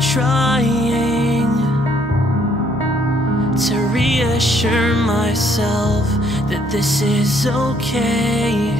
trying to reassure myself that this is okay.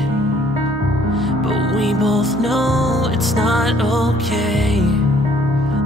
But we both know it's not okay.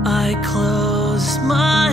I close my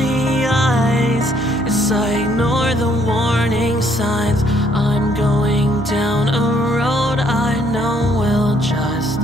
eyes as I ignore the warning signs. I'm going down a road I know will just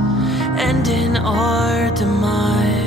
end in our demise.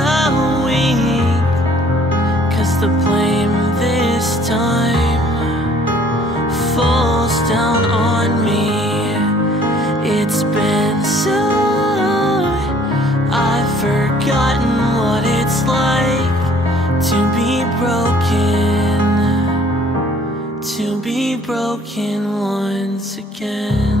To be broken once again.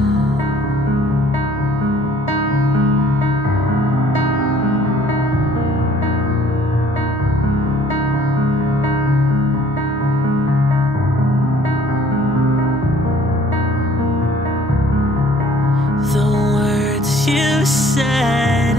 The words you said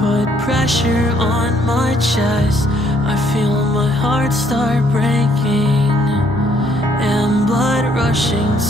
put pressure on my chest. I feel my heart start breaking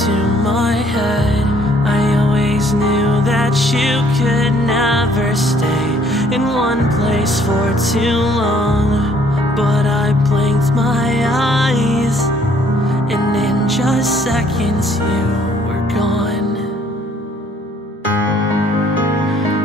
to my head. I always knew that you could never stay in one place for too long. But I blinked my eyes, and in just seconds, you were gone.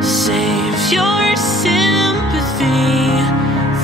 Save your sympathy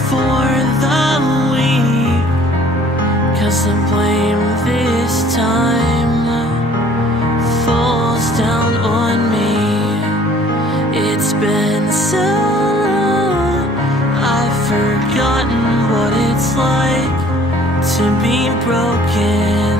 for the weak. Cause the blame this time been so long, I've forgotten what it's like to be broken.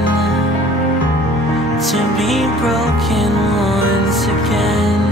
To be broken once again.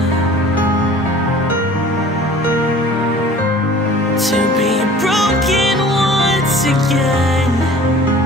to be broken once again.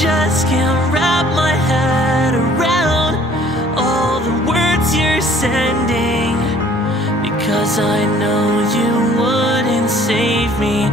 Just can't wrap my head around all the words you're sending. Because I know you wouldn't save me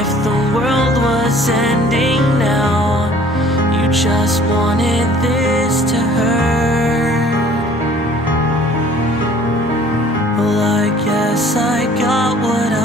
if the world was ending now. You just wanted this to hurt. Well, I guess I got what I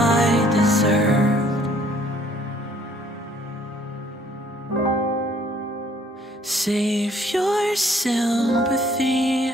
Save your sympathy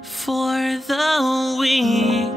for the weak.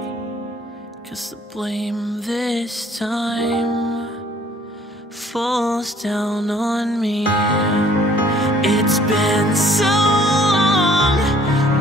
Cause the blame this time falls down on me. It's been so long,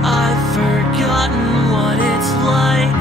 I've forgotten what it's like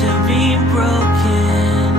to be broken,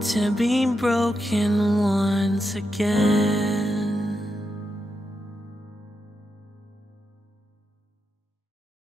to be broken once again.